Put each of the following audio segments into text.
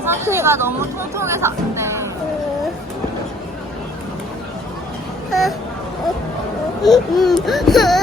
선수가 너무 통통해서 안 돼.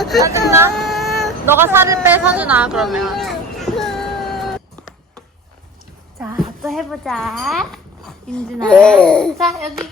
짜증나? 너가 살을 빼, 서준아, 그러면. 자, 또 해보자. 민준아. 자, 여기.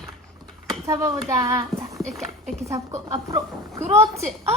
잡아보자. 자, 이렇게, 이렇게 잡고, 앞으로. 그렇지. 아,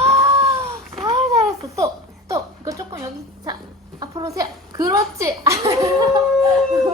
잘 잘했어. 또, 또. 이거 조금 여기. 자, 앞으로 오세요. 그렇지.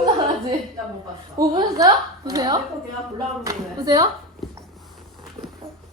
잘하지? 나못 봤어. 못 보셨어요? 보세요. 보려고 그러네. 보세요.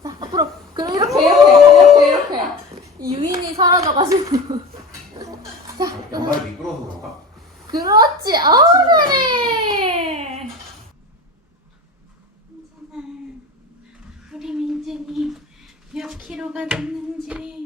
자, 앞으로. 그럼 이렇게, 이렇게, 이렇게, 이렇게. 유인이 사라져가지고. 자, 양말 미끄러워서 그런가? 그렇지. 어, 잘해. 우리 민준이 몇 킬로가 됐는지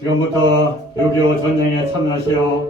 지금부터 6.25 전쟁에 참여하시어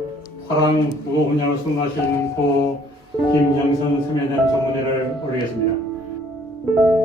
화랑 무고훈장을 수행하신 고 김영선 세면대 전문의를 올리겠습니다.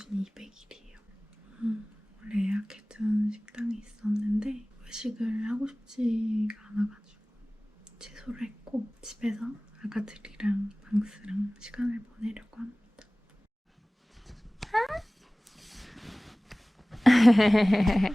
빈준이 200일이에요. 음, 원래 예약해둔 식당이 있었는데 외식을 하고 싶지가 않아가지고 취소를 했고 집에서 아가들이랑 방스랑 시간을 보내려고 합니다.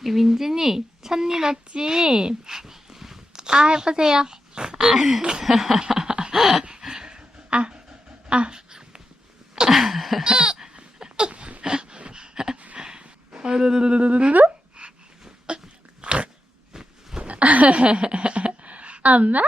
우리 민진이 찬니 넣었지? 아, 해보세요. 아, 아. 엄마?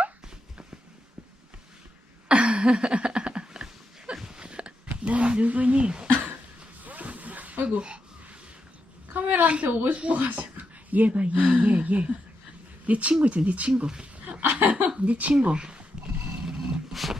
난 누구니? 아이고. 카메라한테 오고 싶어가지고. 얘 봐, 얘, 얘, 얘. 네 친구 있잖아, 네 친구. 네 친구.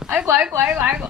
아이고, 아이고, 아이고, 아이고.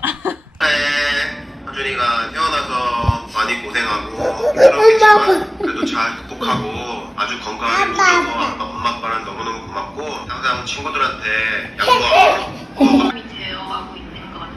한준이가 태어나서 많이 고생하고 힘들었겠지만 잘 극복하고 아주 건강하게 크셔서 엄마 아빠는 너무너무 고맙고 항상 친구들한테 양보하고 이 되어가고 있는 것 같아.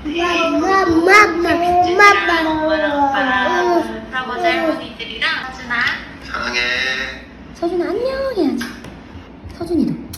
엄마랑 오빠랑 할아버지 할머니들이랑 서준아 사랑해 서준아 안녕 해야지. 서준이도.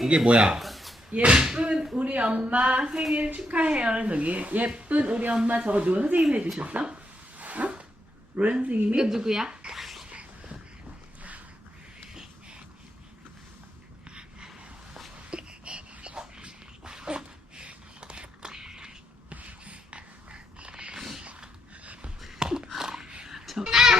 이게 뭐야? 예쁜 우리 엄마 생일 축하해요는 저기. 예쁜 우리 엄마 저거 누가 선생님이 해주셨어? 어? 선생님이? 이거 누구야?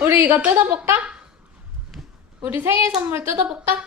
우리 이거 뜯어볼까? 우리 생일 선물 뜯어볼까?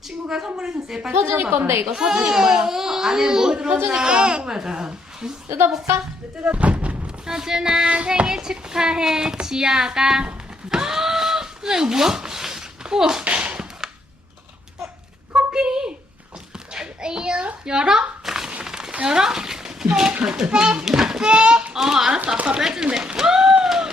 친구가 선물해줬어요? 빨리 서준이 뜯어봐봐. 건데 이거 서준이 거야. 어, 안에 뭐 서준이 들어있나 궁금하다. 뜯어볼까? 뜯어. 서준아 생일 축하해 지아가. 나 이거 뭐야? 우와. 코끼리 열어? 열어? 어 알았어. 아빠 빼준대.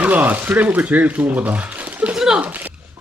누나 플레이북이 제일 좋은 거다. 서준아.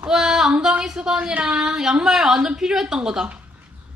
와 엉덩이 수건이랑 양말 완전 필요했던 거다.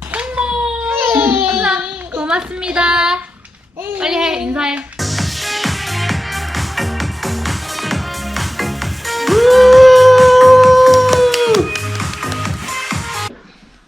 어머 서준아 고맙습니다 빨리 해 인사해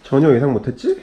전혀 예상 못했지?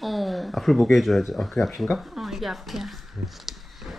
어 앞을 보게 해줘야지. 아 그게 앞인가? 어, 이게 앞이야.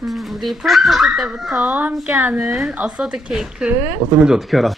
음, 우리 프로포즈 때부터 함께하는 어서드 케이크. 어떤지 어떻게 알아?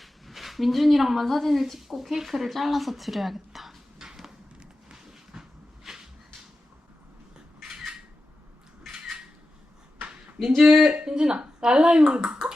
민준이랑만 사진을 찍고 케이크를 잘라서 드려야겠다. 민주. 민준아, 랄라이모 해볼까?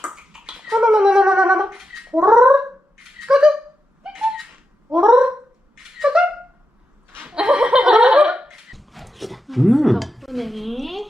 음, 덕분에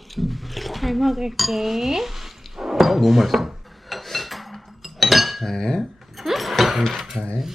잘 먹을게. 아, 너무 맛있어. 축하해. 생일 축하해.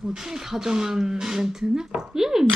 뭐지? 다정한 멘트는? 음,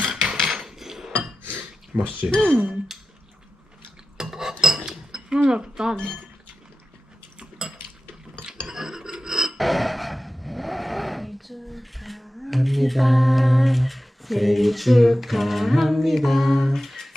맛있지? 음. 너무 맛있다. 합니다. 생일 축하합니다.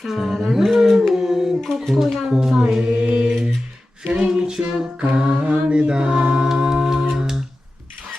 사랑하는 코코향사의 생일 축하합니다.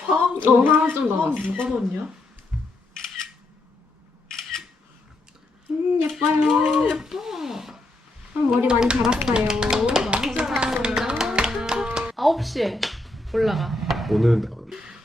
화음. 어, 화음 좀 화음 넣어봤어. 누가 넣냐? 음, 예뻐요. 예뻐. 어, 머리 많이 자랐어요. 감사합니다. 9시에 올라가. 오늘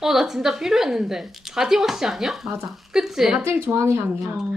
어, 나 진짜 필요했는데. 바디워시 아니야? 맞아. 그치? 내가 제일 좋아하는 향이야. 어,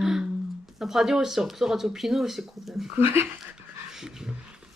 나 바디워시 없어가지고 비누로 씻거든.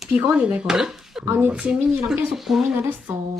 비건이네, 거의? 아니, 맞아. 지민이랑 계속 고민을 했어.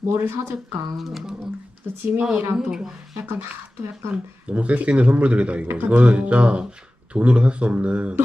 뭐를 사줄까. 어. 그래서 지민이랑 아, 또 너무 좋아. 약간, 아, 또 약간, 너무 센스 있는 선물들이다 이거. 약간 이거는 더- 진짜 돈으로 살 수 없는.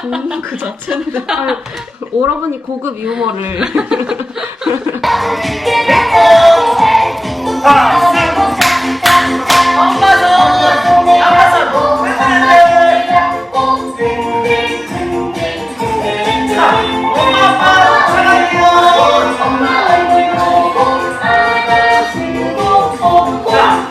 돈그 자체는. 아, 오라버니 고급 유머를.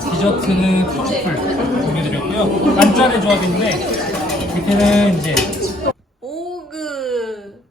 디저트는 트러플 보내드렸고요. 단짠의 조합인데 밑에는 이제 오그.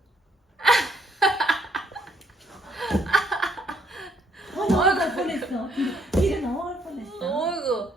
넘어갈 뻔했어. 길에 넘어갈 뻔했어. 어이구.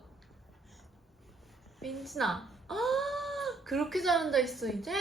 민진아. 아, 그렇게 잘한다 했어, 이제?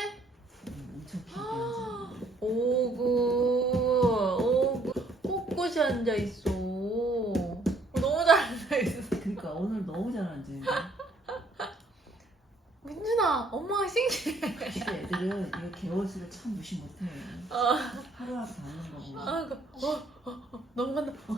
아, 오구. 오구. 꼿꼿이 앉아있어. 너무 잘한다 했어. 그러니까 오늘 너무 잘하지. 민준아, 엄마가 신기해. 애들은 이거 개월수를 참 무시 못해. 어, 하루하루 다는 거고. 아이고, 어, 어, 어, 넘어간다.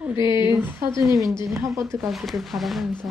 우리 서준이 민준이 하버드 가기를 바라면서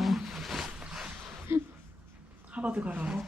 하버드 가라고.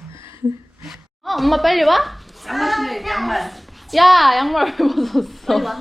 어, 엄마 빨리 와? 쌍마신의 양말. 야 양말 왜 벗었어?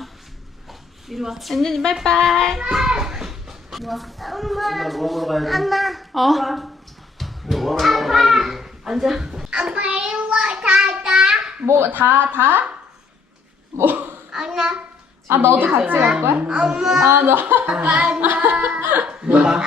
이리 와. 민준이 빠이빠이 엄마 뭐 먹으러 가야지? 어? 뭐 먹으러 가야지? 앉아. 뭐다 다? 뭐? 아 너도 같이 갈 거야? 아 너? 누나.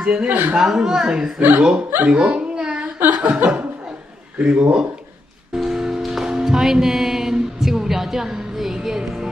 이제는 마음을 못하겠어. 그리고 그리고 그리고 저희는 어디 왔는지 얘기해주세요.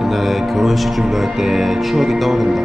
옛날에 결혼식 준비할 때 추억이 떠오른다.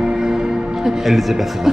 엘리자베스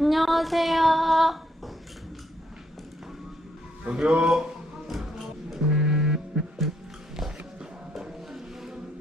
안녕하세요. 여기요.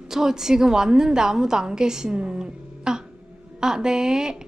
저 지금 왔는데 아무도 안 계신. 아, 아 네.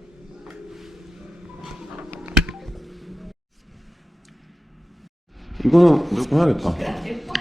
이거는 무조건 해야겠다.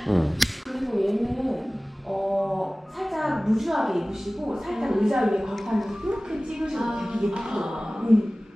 응. 그리고 얘는 어 살짝 루즈하게 입으시고 살짝 의자 위에 걸터하면서 이렇게 찍으셔도 되게 예쁘더라고요. 음.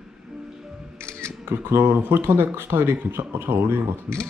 그, 그런 홀터넥 스타일이 괜찮, 어, 잘 어울리는 것 같은데?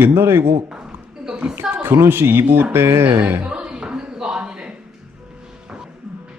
오, 옛날에 이거 그러니까 비싼 거. 결혼식 2부 때 결혼식 입는 그거 아니래.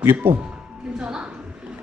예뻐. 괜찮아?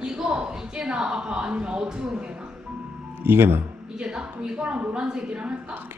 이거 이게 나 아까 아니면 어두운 게 나? 이게 나. 이게 나? 그럼 이거랑 노란색이랑 할까?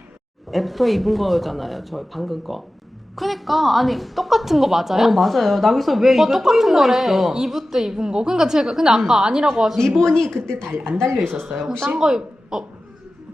애프터 입은 거잖아요. 저 방금 거. 그니까 아니 똑같은 거 맞아요? 어 맞아요. 나 그래서 왜 어, 이거 또 똑같은 입나 거래. 했어. 2부 때 입은 거. 그러니까 제가 근데 아까 음. 아니라고 하시는 리본이 그때 달, 안 달려 있었어요 혹시? 딴거 입... 어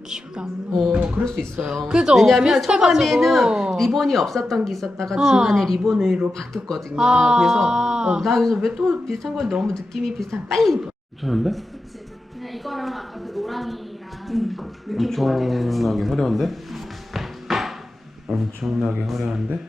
기억이 안 나. 어 그럴 수 있어요. 그죠? 왜냐면 비슷해가지고. 초반에는 리본이 없었던 게 있었다가 어. 중간에 리본으로 바뀌었거든요. 아. 그래서 어, 나 그래서 왜 또 비슷한 걸 너무 느낌이 비슷한 빨리 입어. 괜찮은데? 그치. 그냥 이거랑 아까 그 노랑이랑 엄청나게 화려한데? 엄청나게 화려한데?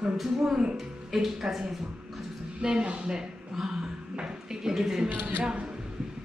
그럼 두 분 애기까지 해서 가족 사진. 네 명, 네. 와. 애기들 두 애기들. 명이랑.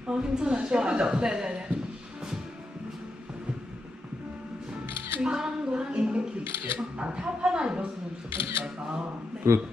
어 괜찮아요. 좋아요. 예쁘죠? 네네네. 이거랑 노랑이. 난탑 하나 입었으면 좋겠다. 그,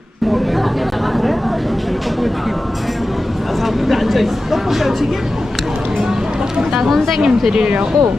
일단 선생님 드리려고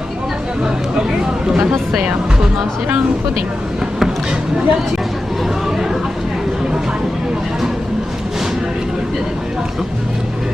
나 샀어요. 도넛이랑 푸딩.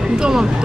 진짜 맛있어.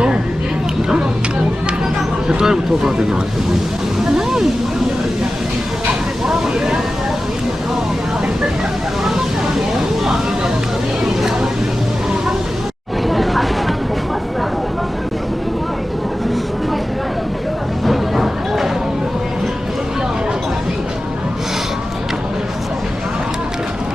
색깔부터가 되게 맛있어 보여. 아이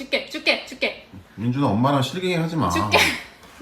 줄게, 줄게, 줄게. 민준아 엄마랑 실갱이 하지 마. 줄게.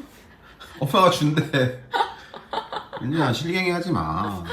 엄마가 준대. 민준아 실갱이 하지 마.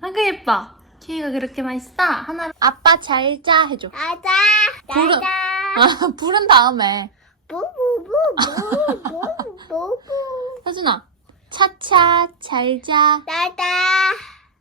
아그 예뻐. 케이크가 그렇게 맛있어? 하나 아빠 잘자 해줘. 나다 부른 아, 부른 다음에 부부부부부부부 서준아 차차 잘 자. 나다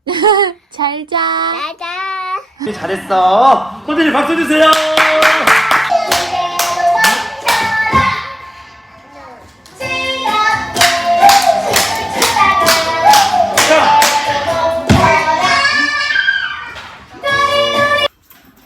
잘 자. 나다 잘했어. 선생님 박수 주세요.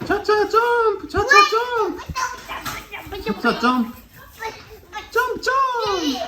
차차 점프, 차차 점프. 차차 점프. 점프, 점프.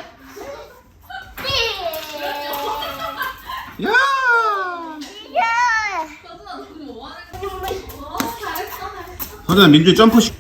야! 서준아 민준 점프 시.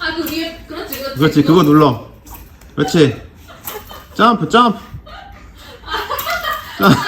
아그 위에 그렇지 그렇지. 그렇지 그거 눌러. 그렇지. 점프 점프. 점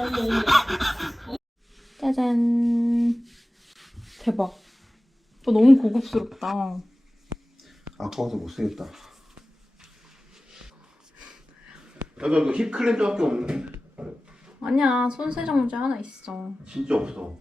프. 짜잔. 대박. 어, 너무 고급스럽다. 아까워서 못 쓰겠다. 여기 그 힙클렌저밖에 없는데 아니야 손 세정제 하나 있어. 진짜 없어.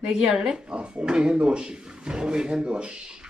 내기 할래? 아 포밍 핸드워시. 포밍 핸드워시.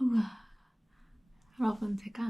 우와. 여러분 제가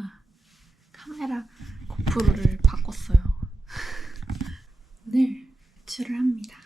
카메라 고프로를 바꿨어요. 오늘 외출을 합니다.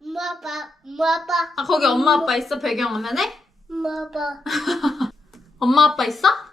엄마 아빠 엄마 아빠 아 거기 엄마 아빠 있어 배경 화면에? 엄마 아빠 엄마 아빠 있어?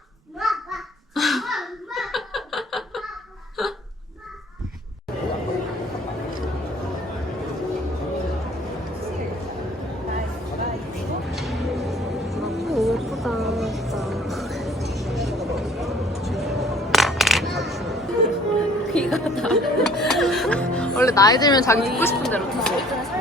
원래 나이 들면 자기 듣고 싶은 대로 타세요.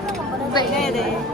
네. 네네.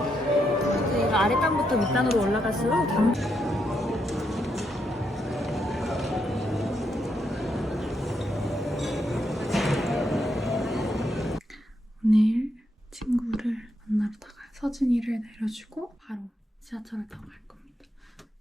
저희가 아랫단부터 밑단으로 올라갈수록 당... 오늘 친구를 만나러 나가요. 서준이를 내려주고 바로 지하철을 타고 갈 겁니다.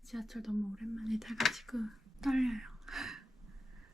지하철 너무 오랜만에 타가지고 떨려요.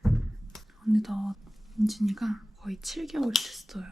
어느덧 민준이가 거의 7개월이 됐어요.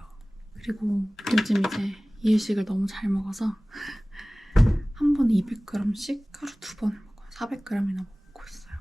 그리고 요즘 이제 이유식을 너무 잘 먹어서 한 번에 200g씩 하루 두 번을 먹어요. 400g이나 먹고 있어요.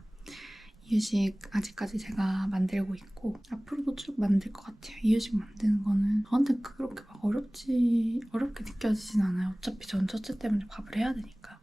이유식 아직까지 제가 만들고 있고 앞으로도 쭉 만들 것 같아요. 이유식 만드는 거는 저한테 그렇게 막 어렵지 어렵게 느껴지진 않아요. 어차피 전 첫째 때문에 밥을 해야 되니까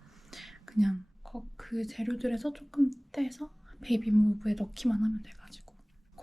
그냥 거- 그 재료들에서 조금 떼서 베이비 무브에 넣기만 하면 돼가지고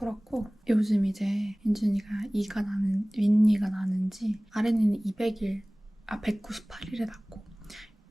그렇고 요즘 이제 민준이가 이가 나는 윗니가 나는지 아랫니는 200일 아 198일에 났고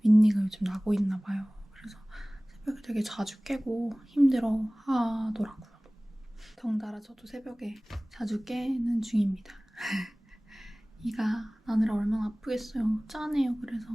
윗니가 요즘 나고 있나 봐요. 그래서 새벽에 되게 자주 깨고 힘들어 하더라고요. 덩달아 저도 새벽에 자주 깨는 중입니다. 이가 나느라 얼마나 아프겠어요. 짠해요. 그래서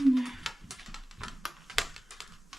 오늘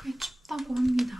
꽤 춥다고 합니다.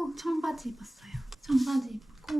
꼭 청바지 입었어요. 청바지 입고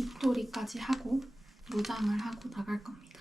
목도리까지 하고 무장을 하고 나갈 겁니다.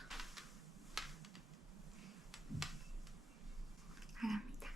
나갑니다.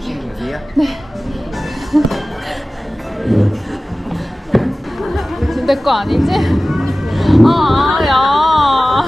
지금 내 거 아니지? 아, 아, 야.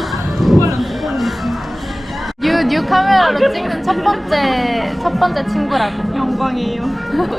뉴, 뉴 카메라로 찍는 첫 번째, 첫 번째 친구라고. 영광이에요.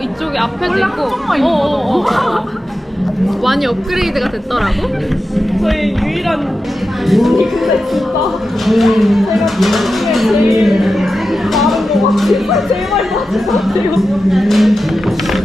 이쪽에 앞에도 있고. 어, 어, 어, 어. 많이 업그레이드가 됐더라고.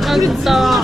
아 진짜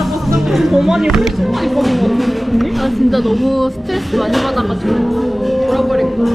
더 많이 훨씬 많이 받은 것 같은데? 아 진짜 너무 스트레스 많이 받아가지고 돌아버리고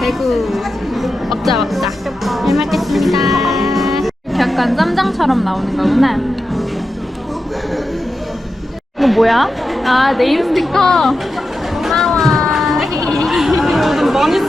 대구. 먹자 먹자. 잘 먹겠습니다. 약간 쌈장처럼 나오는 거구나. 이거 뭐야? 아 네임 스티커 고마워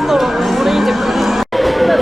많이 쓰더라고 오레이즈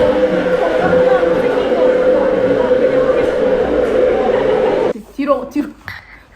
뒤로 뒤로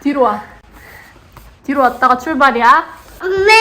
뒤로 와 뒤로 왔다가 출발이야 엄마.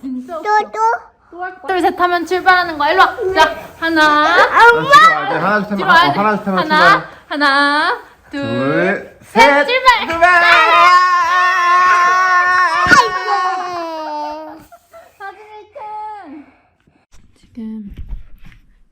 진짜 또또. 둘셋 하면 출발하는 거야 일로 와 자 하나 하나 둘 셋. 뒤로 와야 돼 하나 둘 셋. 하나 하나 둘 둘, 셋 셋. 출발 사진 지금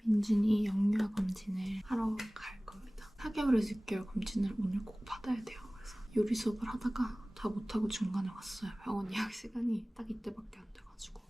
민준이 영유아 검진을 하러 갈 겁니다. 4개월에서 6개월 검진을 오늘 꼭 받아야 돼요. 그래서 요리 수업을 하다가 다 못하고 중간에 왔어요. 병원 예약 시간이 딱 이때밖에 안 돼가지고.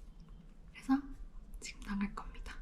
그래서 지금 나갈 겁니다.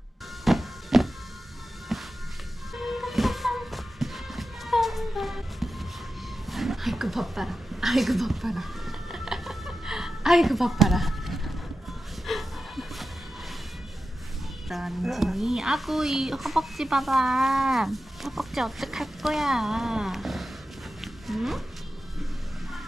아이고 바빠라. 아이고 바빠라. 아이고 바빠라. 민진이. 아구 이 허벅지 봐봐. 허벅지 어떡할 거야? 응?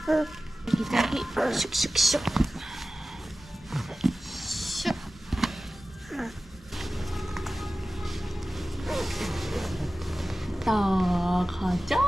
저기 저기. 슉슉슉. 슉. 나가자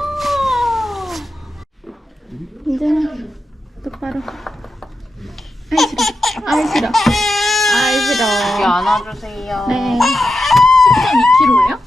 민진아 똑바로 아이 싫어 아이 싫어 아이 싫어 안아주세요. 네. 10.2kg예요?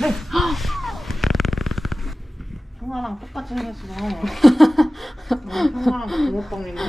형아랑 똑같이 생겼어. 형아랑 붕어빵이네.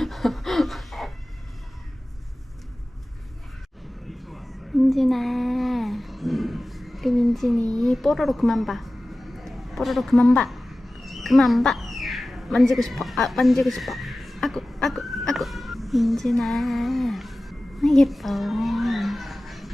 민진아. 우리 민진이 뽀로로 그만 봐. 뽀로로 그만 봐. 그만 봐. 만지고 싶어. 아, 만지고 싶어. 아구, 아구, 아구. 민진아. 아, 예뻐.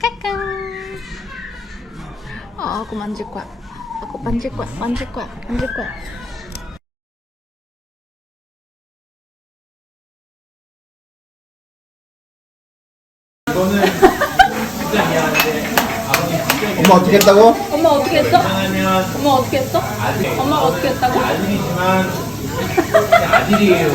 까꿍. 아구 만질 거야. 아구 만질 거야. 만질 거야. 만질 거야. 엄마 어떻게 했다고? 엄마 어떻게 했어? 엄마 어떻게 했어? 엄마가 어떻게 했다고?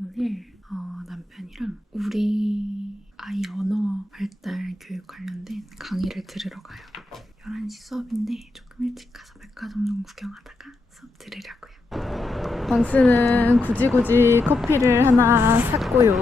오늘 어, 남편이랑 우리 아이 언어 발달 교육 관련된 강의를 들으러 가요. 11시 수업인데 조금 일찍 가서 백화점 좀 구경하다가 수업 방스는 굳이 굳이 커피를 하나 샀고요.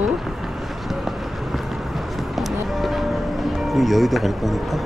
그럼 여의도 갈 거니까.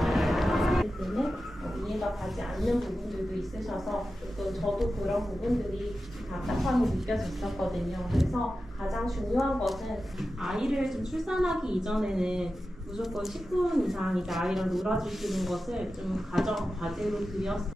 이해가 가지 않는 부분들도 있으셔서 또 저도 그런 부분들이 답답함이 느껴졌었거든요. 그래서 가장 중요한 것은 아이를 좀 출산하기 이전에는 무조건 10분 이상 이제 아이랑 놀아주시는 것을 좀 가정 과제로 드렸어요.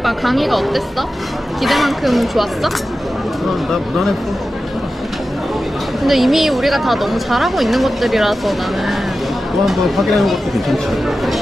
오빠 강의가 어땠어? 기대만큼 좋았어? 나 무난했어. 근데 이미 우리가 다 너무 잘하고 있는 것들이라서 나는 또 한 번 확인하는 것도 괜찮지.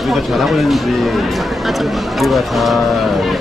우리가 잘하고 있는지, 맞아. 우리가 잘,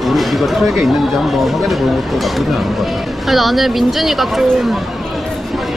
우리, 우리가 트랙에 있는지 한번 확인해 보는 것도 나쁘진 않은 것 같아. 아니, 나는 민준이가 좀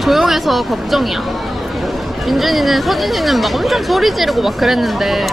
조용해서 걱정이야. 민준이는 서진이는 막 엄청 소리 지르고 막 그랬는데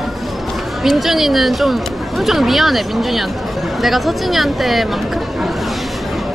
민준이는 좀 엄청 미안해 민준이한테. 내가 서진이한테만큼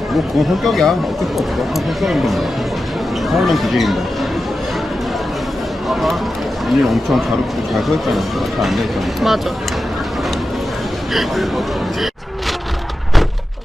뭐, 그건 성격이야. 어쩔 수 없어. 한 성격인데 뭐. 서울만 기준인데. 언니 엄청 가르치고 잘 서있잖아. 잘 앉아있잖아. 맞아.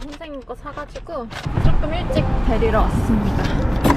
선생님 거 사가지고 조금 일찍 데리러 왔습니다.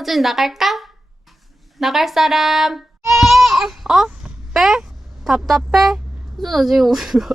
서진 나갈까? 나갈 사람? 어? 빼? 답답해? 수준아 지금 우리가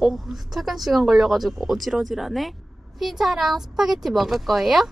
어, 퇴근 시간 걸려가지고 어질어질하네. 피자랑 스파게티 먹을 거예요?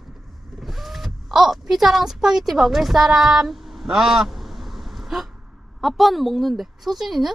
어, 피자랑 스파게티 먹을 사람. 나! 아빠는 먹는데 서준이는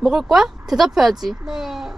먹을 거야? 대답해야지. 네.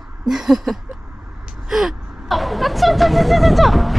아 차, 차, 차, 차, 차, 차.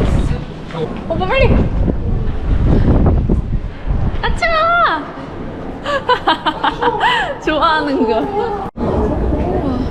오빠 빨리. 아차. 좋아하는 거. 와,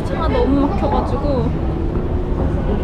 차가 너무 막혀가지고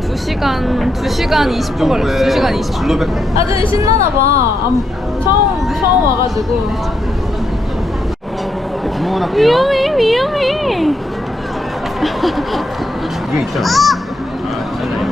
2시간, 2시간 20분 걸렸어. 2시간 20분. 진로백 아준이 신나나봐. 처음, 처음 와가지고. 위험해, 위험해. 그게 있잖아.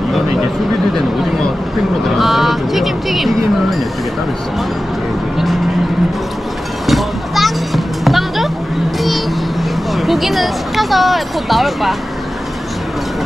그다음에 이제 수비드된 오징어 토핑으로 들어간 아. 튀김, 튀김. 튀김은 이쪽에 따로 있습 니다. 빵 줘? 고기는 시켜서 곧 나올 거야.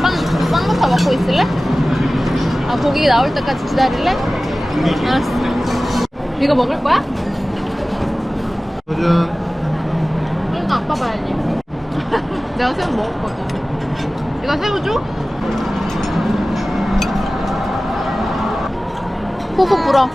빵, 빵부터 먹고 있을래? 아, 고기 나올 때까지 기다릴래? 알았어. 이거 먹을 거야? 서준, 일단 아빠 봐야지. 내가 새우 먹었거든. 이거 새우 줘? 호호 불어.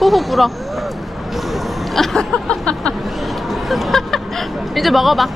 호호 불어. 이제 먹어봐.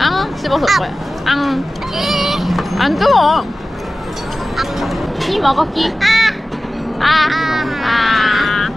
앙 씹어서 먹어야. 앙. 안 뜨거. 끼 먹어 끼. 아. 아.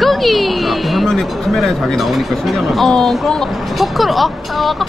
고기. 앞에 화면에 카메라에 자기 나오니까 신기하면 어 그런 거 포크로 어, 어,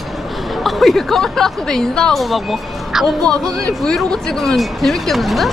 어 이게 카메라한테 인사하고 막 뭐 어머 서준이 브이로그 찍으면 재밌겠는데?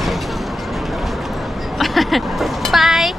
빠이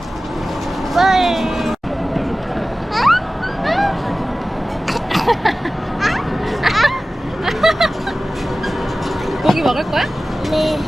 빠이 고기 먹을 거야? 네.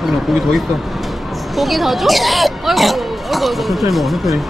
그럼 고기 더 있어. 고기 더 줘? 아이고 아이고 아이고 천천히 먹어, 천천히.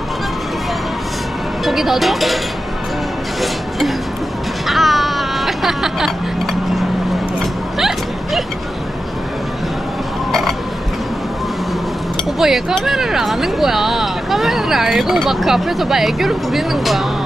고기 더 줘? 아. 오빠 얘 카메라를 아는 거야. 카메라를 알고 막 그 앞에서 막 애교를 부리는 거야.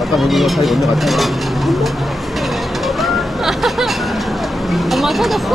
아까 거기 사이 언니 같아. 엄마 찾았어?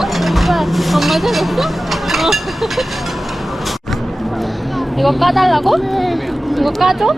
엄마 찾았어? 어. 이거 까달라고? 이거 까줘?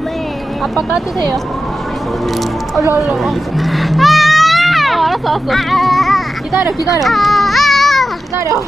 아빠 까주세요. 얼른 얼른. 어. 어, 알았어 알았어. 기다려 기다려. 기다려.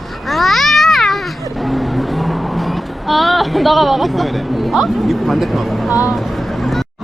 아 너가 먹었어? 어? 입 반대편. 아.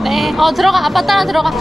네. 어 들어가. 아빠 따라 들어가.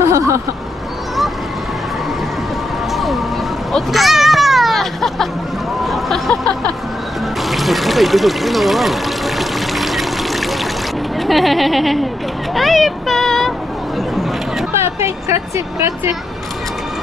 어떻게? 차가 입에서 쭉 나와. 아 예뻐. 아빠 옆에. 그렇지, 그렇지,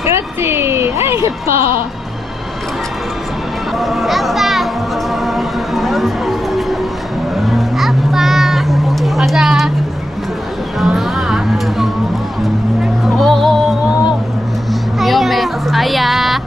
그렇지. 아 예뻐. 아빠. 아빠. 가자. 오. 위험해. 아야.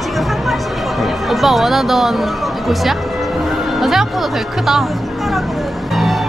지금 상관심이거든요. 오빠 원하던 곳이야? 나 생각보다 되게 크다.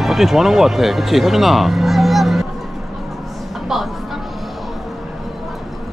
서준이 좋아하는 거 같아. 그치, 서준아. 아빠 어딨어?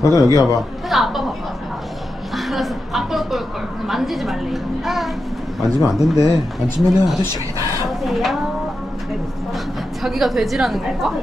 서준 여기 와봐. 그래서 아빠 봐봐. 알았어. 아빠 볼 걸. 근데 만지지 말래 이거. 만지면 안 된대. 만지면은 아저씨가 있다. 자기가 돼지라는 건가?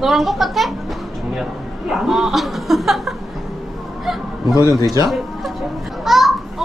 너랑 똑같아? 아. 우서준 되자?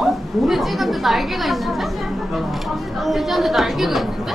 어? 돼지한테 날개가 있는데? 돼지한테 날개가 있는데?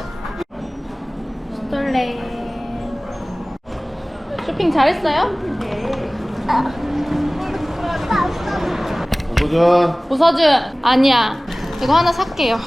스톨레 쇼핑 잘했어요? 우서준. 보서준 아니야 이거 하나 살게요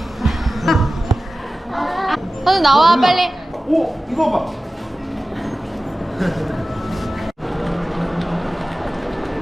서준 나와 빨리 오, 이거 봐.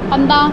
간다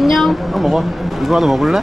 안녕 이거 먹어. 이거 하나 먹을래?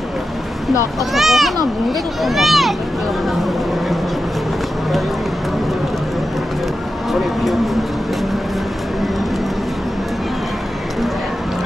나 아까 저거 하나 뭉개줬던 거 같아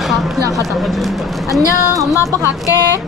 가 그냥 가자 안녕 엄마 아빠 갈게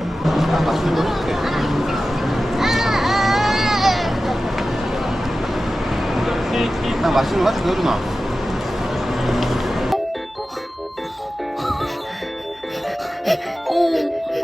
나 맛있는 거 가지고 서준아.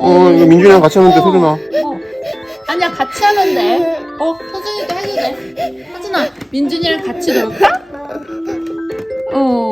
어, 이거 민준이랑 같이 하는데 서준아. 아니야 같이 하면 돼. 어 서준이도 해도 돼. 서준아 민준이랑 같이 놀까? 어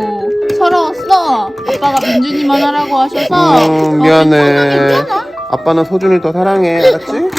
서러웠어. 아빠가 민준이만 하라고 하셔서. 어, 어, 미안해. 괜찮아, 괜찮아. 아빠는 서준을 더 사랑해. 알았지?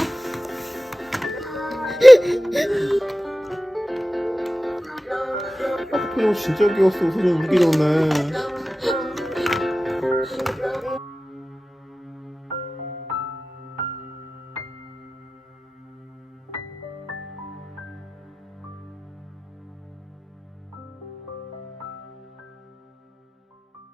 아, 표정 진짜 귀여웠어. 서준 울기 전에.